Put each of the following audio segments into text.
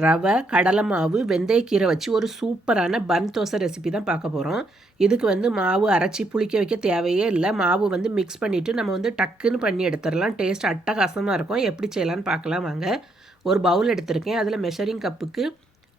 ரவை கடலை மாவு வெந்தயக்கீரை வச்சு ஒரு சூப்பரான பன் தோசை ரெசிபி தான் பார்க்க போகிறோம் இதுக்கு வந்து மாவு அரைச்சி புளிக்க வைக்க தேவையே இல்லை. மாவு வந்து மிக்ஸ் பண்ணிவிட்டு நம்ம வந்து டக்குன்னு பண்ணி எடுத்துடலாம். டேஸ்ட் அட்டகாசமாக இருக்கும். எப்படி செய்யலான்னு பார்க்கலாம் வாங்க. ஒரு பவுல் எடுத்திருக்கேன். அதில் மெஷரிங் கப்புக்கு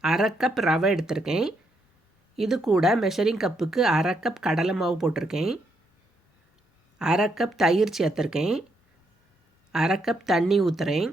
அரை கப் ரவை எடுத்திருக்கேன். இது கூட மெஷரிங் கப்புக்கு அரை கப் கடலை மாவு போட்டிருக்கேன். அரை கப் தயிர் சேர்த்துருக்கேன். அரை கப் தண்ணி ஊற்றுறேன்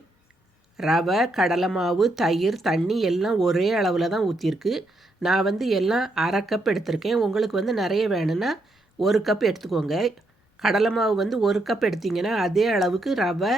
ரவை கடலை மாவு தயிர் தண்ணி எல்லாம் ஒரே அளவில் தான் ஊற்றிருக்கு நான் வந்து எல்லாம் அரை கப் எடுத்திருக்கேன். உங்களுக்கு வந்து நிறைய வேணும்னா ஒரு கப் எடுத்துக்கோங்க. கடலை மாவு வந்து ஒரு கப் எடுத்திங்கன்னா அதே அளவுக்கு ரவை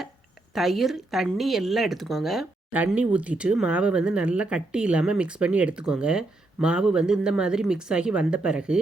தயிர் தண்ணி எல்லாம் எடுத்துக்கோங்க. தண்ணி ஊற்றிட்டு மாவை வந்து நல்லா கட்டி இல்லாமல் மிக்ஸ் பண்ணி எடுத்துக்கோங்க. மாவு வந்து இந்த மாதிரி மிக்ஸ் ஆகி வந்த பிறகு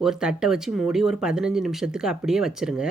ஒரு தட்டை வச்சு மூடி ஒரு பதினஞ்சு நிமிஷத்துக்கு அப்படியே வச்சுருங்க.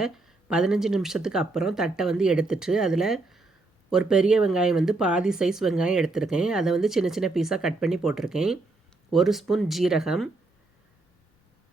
பதினஞ்சு நிமிஷத்துக்கு அப்புறம் தட்டை வந்து எடுத்துட்டு அதில் ஒரு பெரிய வெங்காயம் வந்து பாதி சைஸ் வெங்காயம் எடுத்திருக்கேன். அதை வந்து சின்ன சின்ன பீஸாக கட் பண்ணி போட்டிருக்கேன். ஒரு ஸ்பூன் ஜீரகம்.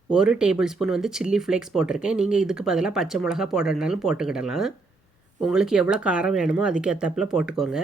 ஒரு டேபிள் ஸ்பூன் வந்து சில்லி ஃப்ளேக்ஸ் போட்டிருக்கேன். நீங்கள் இதுக்கு பதிலாக பச்சை மிளகா போடணுனாலும் போட்டுக்கிடலாம். உங்களுக்கு எவ்வளோ காரம் வேணுமோ அதுக்கேற்றப்பில் போட்டுக்கோங்க.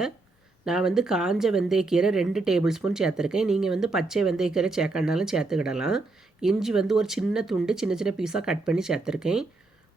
நான் வந்து காஞ்ச வெந்தயக்கீரை ரெண்டு டேபிள் ஸ்பூன் சேர்த்துருக்கேன். நீங்கள் வந்து பச்சை வெந்தயக்கீரை சேர்க்கணுனாலும் சேர்த்துக்கிடலாம். இஞ்சி வந்து ஒரு சின்ன துண்டு சின்ன சின்ன பீஸாக கட் பண்ணி சேர்த்துருக்கேன்.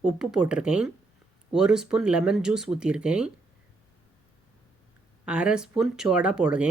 உப்பு போட்டிருக்கேன். ஒரு ஸ்பூன் லெமன் ஜூஸ் ஊற்றிருக்கேன் அரை ஸ்பூன் சோடா போடுங்க.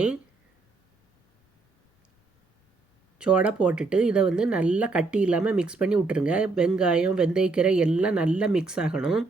சோடா போட்டுட்டு இதை வந்து நல்லா கட்டி இல்லாமல் மிக்ஸ் பண்ணி விட்ருங்க வெங்காயம் வெந்தயக்கீரை எல்லாம் நல்லா மிக்ஸ் ஆகணும்.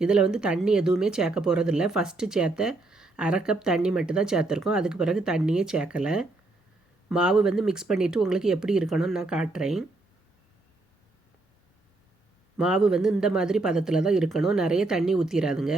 இதில் வந்து தண்ணி எதுவுமே சேர்க்க போகிறதில்ல ஃபஸ்ட்டு சேர்த்த அரை கப் தண்ணி மட்டும் தான் சேர்த்துருக்கோம். அதுக்கு பிறகு தண்ணியே சேர்க்கலை. மாவு வந்து மிக்ஸ் பண்ணிவிட்டு உங்களுக்கு எப்படி இருக்கணும்னு நான் காட்டுறேன். மாவு வந்து இந்த மாதிரி பதத்தில் தான் இருக்கணும். நிறைய தண்ணி ஊற்றிடாதுங்க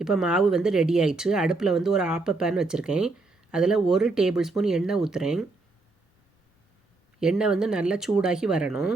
இப்போ மாவு வந்து ரெடி ஆயிடுச்சு. அடுப்பில் வந்து ஒரு ஆப்ப பேன் வச்சுருக்கேன். அதில் ஒரு டேபிள் ஸ்பூன் எண்ணெய் ஊற்றுறேன் எண்ணெய் வந்து நல்லா சூடாகி வரணும்.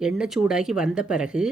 எண்ணெய் சூடாகி வந்த பிறகு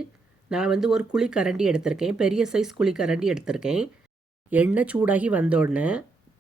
நான் வந்து ஒரு குழிக்கரண்டி எடுத்திருக்கேன். பெரிய சைஸ் குழி கரண்டி எடுத்திருக்கேன். எண்ணெய் சூடாகி வந்தோடனே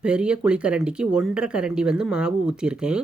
பெரிய குழிக்கரண்டிக்கு ஒன்றரை கரண்டி வந்து மாவு ஊற்றிருக்கேன்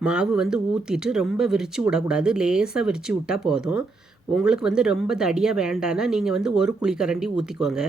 மாவு வந்து ஊற்றிட்டு ரொம்ப விரித்து விடக்கூடாது. லேசாக விரித்து விட்டால் போதும். உங்களுக்கு வந்து ரொம்ப தடியாக வேண்டான்னா நீங்கள் வந்து ஒரு குழிக்கரண்டி ஊற்றிக்கோங்க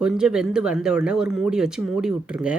கொஞ்சம் வெந்து வந்த உடனே ஒரு மூடி வச்சு மூடி விட்ருங்க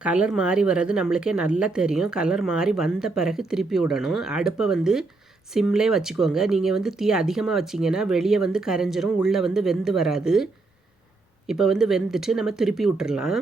கலர் மாறி வர்றது நம்மளுக்கே நல்லா தெரியும். கலர் மாறி வந்த பிறகு திருப்பி விடணும். அடுப்பை வந்து சிம்லே வச்சுக்கோங்க. நீங்கள் வந்து தீ அதிகமாக வச்சிங்கன்னா வெளியே வந்து கரைஞ்சிரும். உள்ளே வந்து வெந்து வராது. இப்போ வந்து வெந்துட்டு நம்ம திருப்பி விட்டுறலாம்.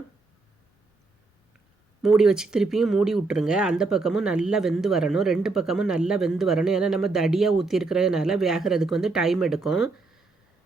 மூடி வச்சு திருப்பியும் மூடி விட்ருங்க அந்த பக்கமும் நல்லா வெந்து வரணும். ரெண்டு பக்கமும் நல்லா வெந்து வரணும். ஏன்னா நம்ம தடியாக ஊற்றிருக்கிறதுனால வேகிறதுக்கு வந்து டைம் எடுக்கும்.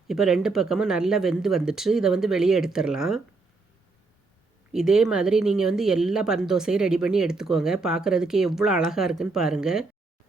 இப்போ ரெண்டு பக்கமும் நல்லா வெந்து வந்துட்டு இதை வந்து வெளியே எடுத்துடலாம். இதே மாதிரி நீங்கள் வந்து எல்லா பந்தோசையும் ரெடி பண்ணி எடுத்துக்கோங்க. பார்க்குறதுக்கு எவ்வளோ அழகாக இருக்குன்னு பாருங்கள்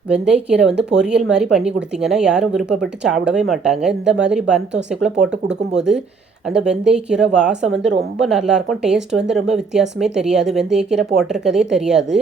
வெந்தயக்கீரை வந்து பொரியல் மாதிரி பண்ணி கொடுத்தீங்கன்னா யாரும் விருப்பப்பட்டு சாப்பிடவே மாட்டாங்க. இந்த மாதிரி பன் தோசைக்குள்ளே போட்டு கொடுக்கும்போது அந்த வெந்தயக்கீரை வாசம் வந்து ரொம்ப நல்லாயிருக்கும் டேஸ்ட் வந்து ரொம்ப வித்தியாசமே தெரியாது. வெந்தயக்கீரை போட்டிருக்கதே தெரியாது.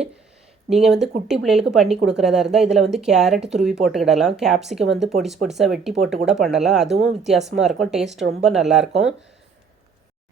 நீங்கள் வந்து குட்டி பிள்ளைகளுக்கு பண்ணி கொடுக்குறதா இருந்தால் இதில் வந்து கேரட் துருவி போட்டுக்கிடலாம். கேப்சிகம் வந்து பொடிசு பொடிசாக வெட்டி போட்டு கூட பண்ணலாம். அதுவும் வித்தியாசமாக இருக்கும். டேஸ்ட் ரொம்ப நல்லாயிருக்கும்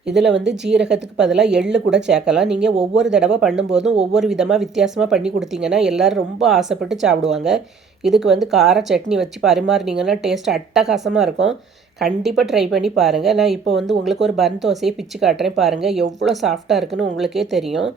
இதில் வந்து ஜீரகத்துக்கு பதிலாக எள்ளு கூட சேர்க்கலாம். நீங்கள் ஒவ்வொரு தடவை பண்ணும்போதும் ஒவ்வொரு விதமாக வித்தியாசமாக பண்ணி கொடுத்தீங்கன்னா எல்லோரும் ரொம்ப ஆசைப்பட்டு சாப்பிடுவாங்க. இதுக்கு வந்து கார சட்னி வச்சு பரிமாறினீங்கன்னா டேஸ்ட் அட்டகாசமாக இருக்கும். கண்டிப்பாக ட்ரை பண்ணி பாருங்கள் நான் இப்போ வந்து உங்களுக்கு ஒரு பன் தோசையை பிச்சு காட்டுறேன் பாருங்கள் எவ்வளோ சாஃப்டாக இருக்குன்னு உங்களுக்கே தெரியும்.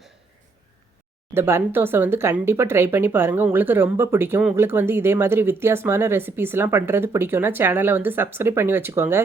இந்த பன் தோசை வந்து கண்டிப்பாக ட்ரை பண்ணி பாருங்கள் உங்களுக்கு ரொம்ப பிடிக்கும். உங்களுக்கு வந்து இதே மாதிரி வித்தியாசமான ரெசிபீஸ்லாம் பண்ணுறது பிடிக்கும்னா சேனலை வந்து சப்ஸ்கிரைப் பண்ணி வச்சுக்கோங்க.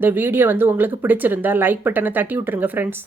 இந்த வீடியோ வந்து உங்களுக்கு பிடிச்சிருந்தா லைக் பட்டனை தட்டி விட்டுருங்க ஃப்ரெண்ட்ஸ்